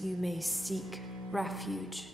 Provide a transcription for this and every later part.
you may seek refuge.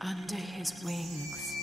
Under his wings.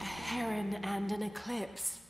A heron and an eclipse.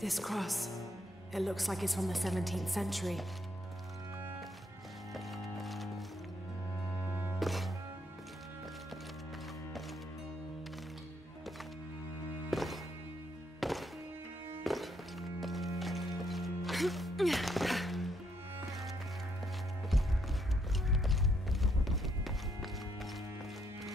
This cross. It looks like it's from the 17th century.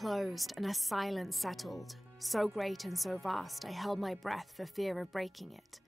Closed and a silence settled, so great and so vast I held my breath for fear of breaking it.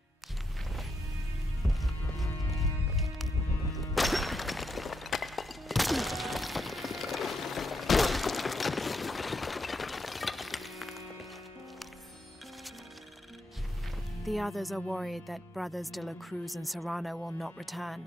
The others are worried that Brothers de la Cruz and Serrano will not return.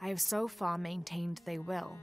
I have so far maintained they will,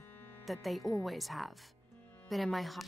that they always have. But in my heart.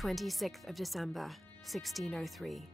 Twenty-sixth of December, sixteen oh three.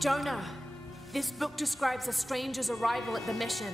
Jonah! This book describes a stranger's arrival at the mission.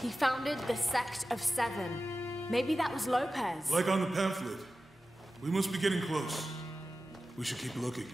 He founded the Sect of Seven. Maybe that was Lopez. Like on the pamphlet. We must be getting close. We should keep looking.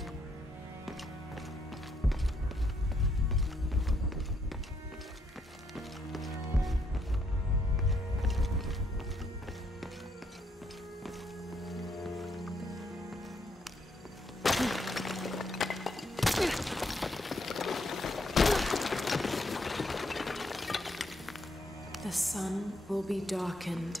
Will be darkened,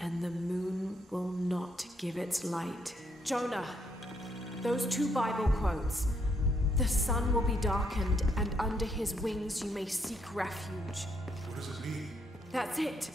and the moon will not give its light. Jonah, those two Bible quotes. The sun will be darkened, and under his wings you may seek refuge. What does it mean? That's it.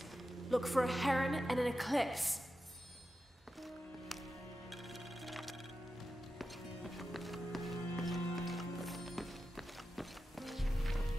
Look for a heron and an eclipse.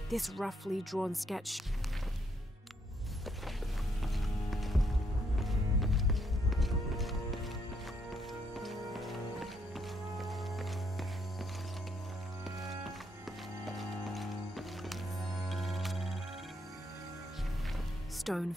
This roughly drawn sketch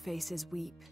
faces weep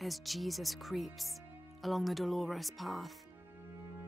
as Jesus creeps along the dolorous path.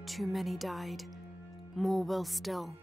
Too many died, more will still,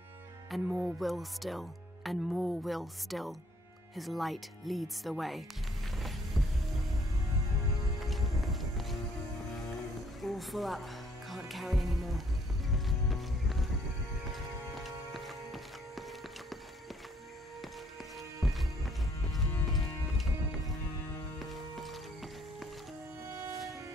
and more will still, and more will still. His light leads the way. All full up, can't carry any more.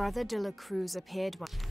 Brother de la Cruz appeared one.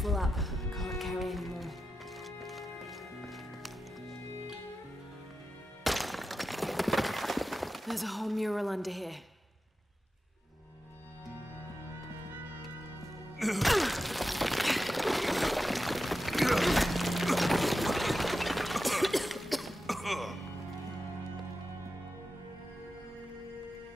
Full up. Can't carry anymore. There's a whole mural under here.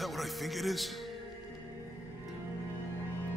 That what I think it is?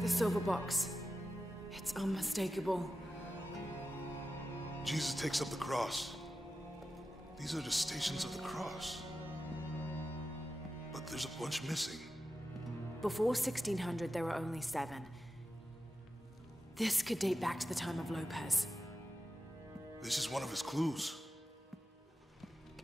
The silver box. It's unmistakable. Jesus takes up the cross. These are the stations of the cross. But there's a bunch missing. Before 1600, there were only seven. This could date back to the time of Lopez. This is one of his clues.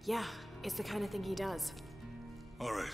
Yeah, it's the kind of thing he does. All right.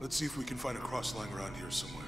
Let's see if we can find a cross lying around here somewhere.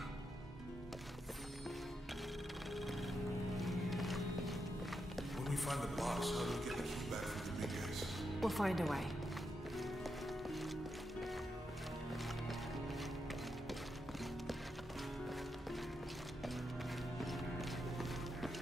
When we find the box, how do we get the key back from the big guys? We'll find a way.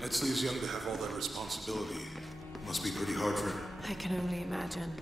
Etzli is young to have all that responsibility. Must be pretty hard for him. I can only imagine.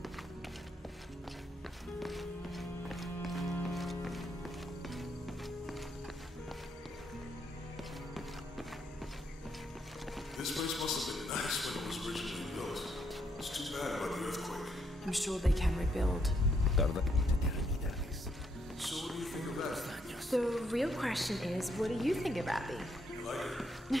The real question is, what do you think of Abby? You like?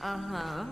Uh-huh.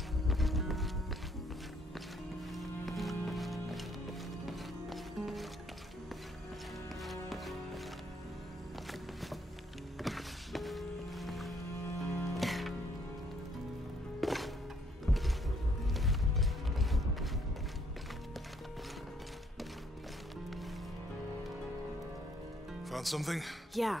Something? Yeah.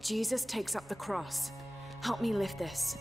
Jesus takes up the cross. Help me lift this.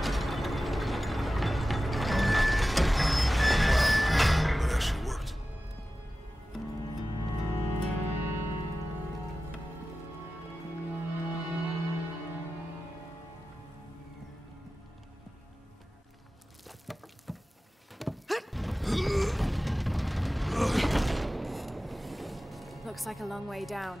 Like a long way down.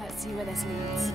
Let's see where this leads.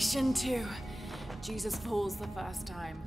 Station two. Jesus falls the first time.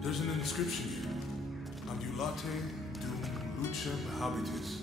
There's an inscription here. Ambulate dum lucem habetis.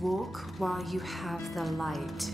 Walk while you have the light.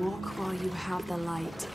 Walk while you have the light,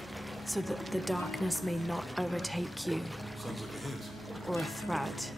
so that the darkness may not overtake you, Sounds like a hint. or a threat.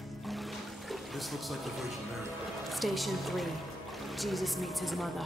This looks like the Virgin Mary. Station 3. Jesus meets his mother.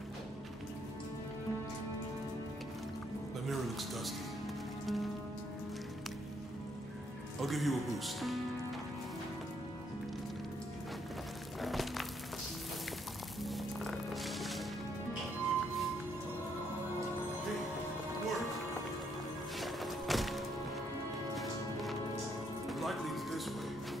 The leads this way.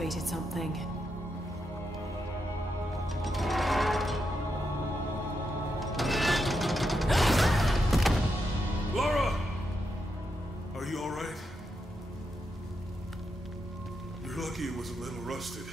Activated something. Lara! Are you alright? You're lucky it was a little rusted.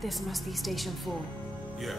This must be Station 4. Yeah.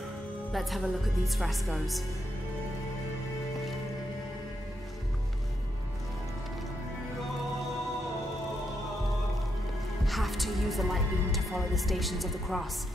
Let's have a look at these frescoes. To follow the stations of the cross.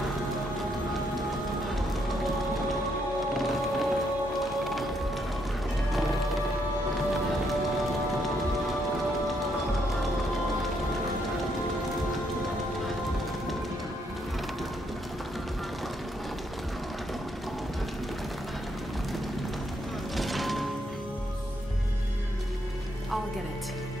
Get it.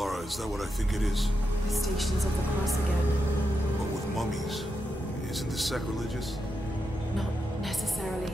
Is that what I think it is? The stations of the cross again. But with mummies. Isn't this sacrilegious? Not necessarily.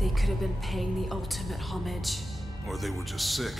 They could have been paying the ultimate homage. Or they were just sick?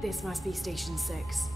This must be Station 6.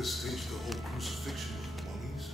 Staged the whole crucifixion with mummies?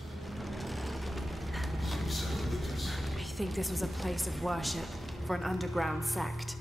Seems sacrilegious. I think this was a place of worship for an underground sect.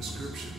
inscription,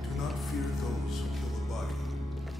do not fear those who kill the body,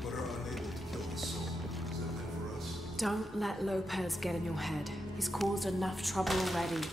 but are unable to kill the soul. Is that meant for us? Don't let Lopez get in your head. He's caused enough trouble already. Okay,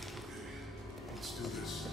let's do this.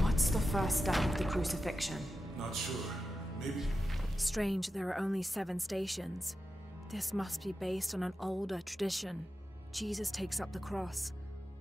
What's the first step of the crucifixion? Not sure. Maybe. Strange, there are only seven stations. This must be based on an older tradition. Jesus takes up the cross,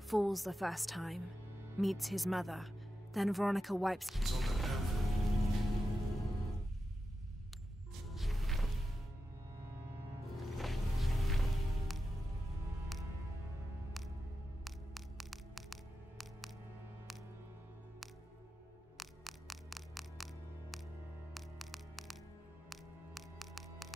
falls the first time, meets his mother, then Veronica wipes.